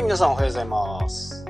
はい、皆さんおはようございます。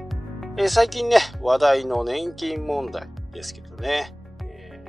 えー最近ね、話題の年金問題ですけどね、え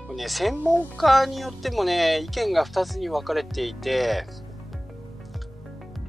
ーこれね、専門家によってもね、意見が2つに分かれていて、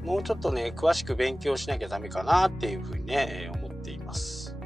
もうちょっとね、詳しく勉強しなきゃダメかなっていうふうにね、え思っています。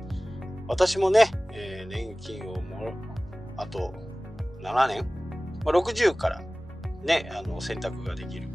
私もね、えー年金をもらあと7年、まあ、60からね、あの選択ができる。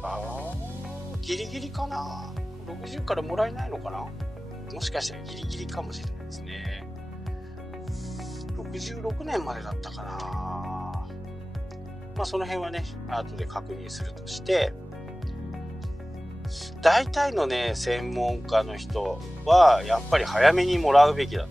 あーギリギリかな？60からもらえないのかな？もしかしたらギリギリかもしれないですね。66年までだったかな。まあその辺はね後で確認するとして。大体のね専門家の人はやっぱり早めにもらうべきだ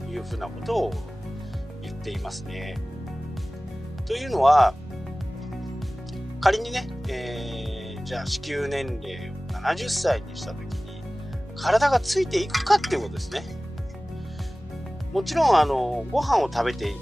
というふうなことを言っていますね。というのは仮にね、えーじゃあ支給年齢を70歳にした時に体がついていくかっていうことですね。もちろんあのご飯を食べてい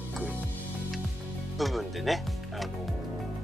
く部分でねあの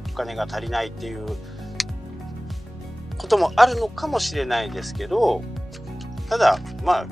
お金が足りないっていうこともあるのかもしれないですけどただまあ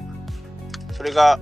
それが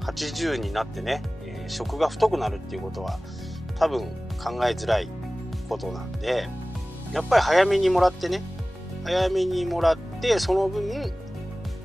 80になってね、えー食が太くなるっていうことは多分考えづらいことなんでやっぱり早めにもらってね。早めにもらってその分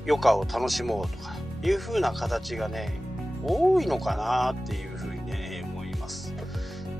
余暇を楽しもうとかいう風な形がね多いのかなっていう風にね思います。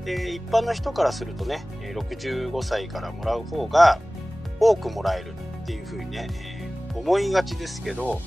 で一般の人からするとね65歳からもらう方が多くもらえるっていう風にね、思いがちですけど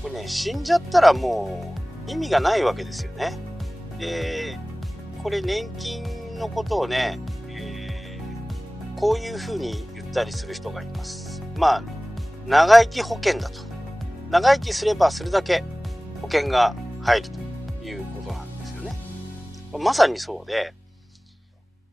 これね死んじゃったらもう意味がないわけですよね。でこれ年金のことをね、こういうふうに言ったりする人がいます。まあ、長生き保険だと。長生きすればするだけ保険が入るということなんですよね。まさにそうで、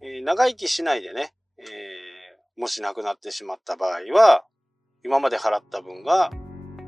えー長生きしないでね、えーもし亡くなってしまった場合は、今まで払った分が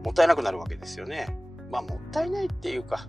もったいなくなるわけですよね。まあ、もったいないっていうか、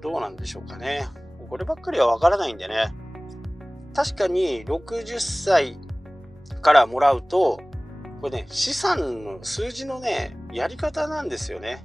どうなんでしょうかね。こればっかりはわからないんでね。確かに60歳からもらうと、これね、資産の数字のね、やり方なんですよね。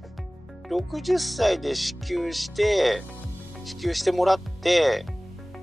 60歳で支給して、支給してもらって、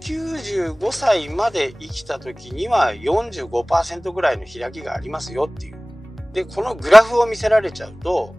95歳まで生きた時には45%ぐらいの開きがありますよっていう。で、このグラフを見せられちゃうと、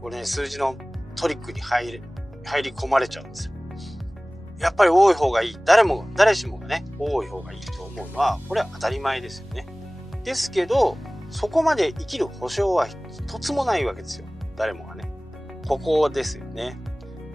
これね、数字のトリックに入れ入り込まれちゃうんですよ。やっぱり多い方がいい。誰も、誰しもがね、多い方がいいと思うのは、これは当たり前ですよね。ですけど、そこまで生きる保証は一つもないわけですよ。誰もがね。ここですよね。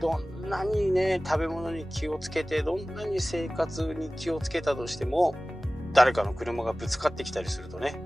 どんなにね、食べ物に気をつけて、どんなに生活に気をつけたとしても、誰かの車がぶつかってきたりするとね、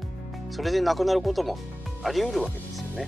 それで亡くなることもあり得るわけですよね。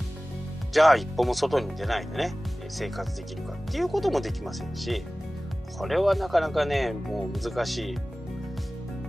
じゃあ一歩も外に出ないでね、生活できるかっていうこともできませんし、これはなかなかね、もう難しい。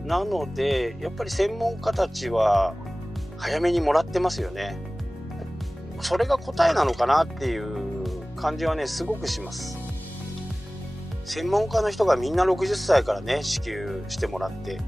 なので、やっぱり専門家たちは早めにもらってますよね。それが答えなのかなっていう感じはね、すごくします。専門家の人がみんな60歳からね、支給してもらって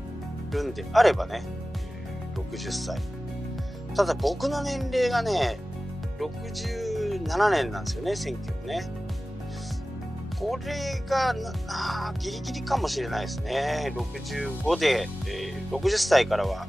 るんであればね、60歳。ただ僕の年齢がね、67年なんですよね、選挙ね。これがあギリギリかもしれないですね。65で、えー60歳からは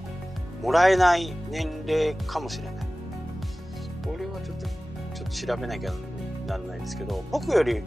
もらえない年齢かもしれない。これはちょっと、ちょっと調べなきゃなんないですけど、僕より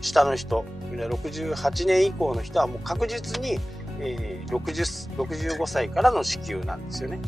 下の人、68年以降の人はもう確実に、えー60 65歳からの支給なんですよね。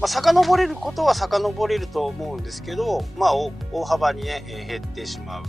まあ、遡れることは遡れると思うんですけど、まあ、大幅にね、え減ってしまう。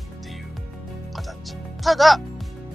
ただ、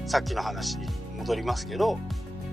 さっきの話に戻りますけど、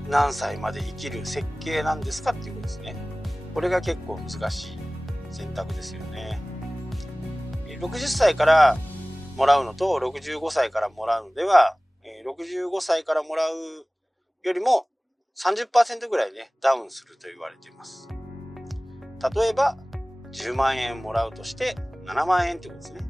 何歳まで生きる設計なんですかっていうことですね。これが結構難しい選択ですよね。60歳からもらうのと65歳からもらうのでは、65歳からもらうよりも30%ぐらいね、ダウンすると言われています。例えば、10万円もらうとして7万円ってことですね。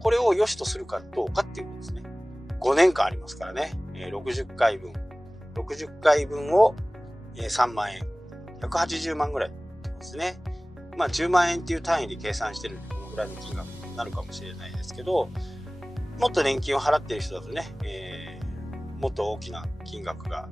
これを良しとするかどうかっていうことですね。5年間ありますからね。えー60回分。60回分をえー3万円。180万ぐらいですね。まあ、10万円っていう単位で計算してるんでこのぐらいの金額になるかもしれないですけどもっと年金を払ってる人だとね、えー、もっと大きな金額が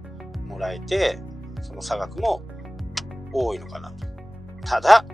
もらえてその差額も多いのかなとただ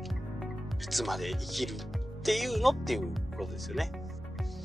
いつまで生きるっていうのっていうことですよね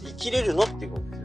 生きれるのっていうことです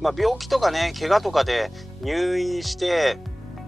まあ病気とかね怪我とかで入院して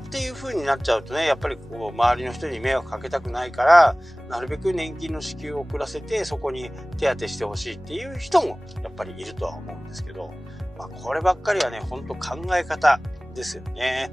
っていう風になっちゃうとねやっぱりこう周りの人に迷惑かけたくないからなるべく年金の支給を遅らせてそこに手当てしてほしいっていう人もやっぱりいるとは思うんですけど、まあ、こればっかりはねほんと考え方ですよね。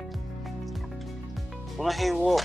この辺を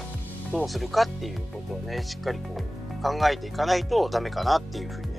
どうするかっていうことをねしっかりこう考えていかないとダメかなっていうふうに、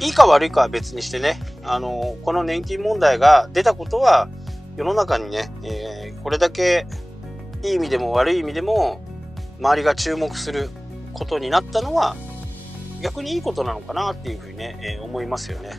いいか悪いかは別にしてね、あのこの年金問題が出たことは世の中にね、えー、これだけいい意味でも悪い意味でも周りが注目することになったのは逆にいいことなのかなっていうふうにね、えー、思いますよね。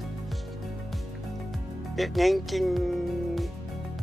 で年金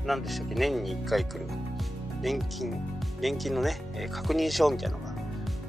何でしたっけ？年に1回来る。年金年金のね、確認書みたいなのが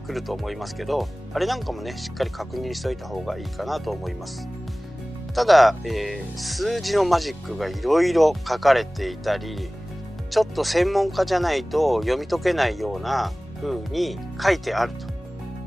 来ると思いますけどあれなんかもねしっかり確認しといた方がいいかなと思います。ただ、えー、数字のマジックがいろいろ書かれていたりちょっと専門家じゃないと読み解けないような風に書いてあると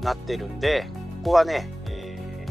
なってるんでここはね、え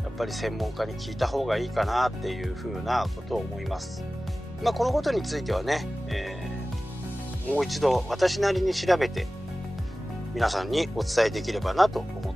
ー、やっぱり専門家に聞いた方がいいかなっていう風なことを思います。まあ、このことについてはね、えー、もう一度私なりに調べて皆さんにお伝えできればなと思って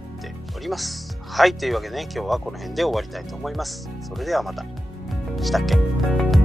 おります。はい、というわけでね、今日はこの辺で終わりたいと思います。それではまた。したっけ？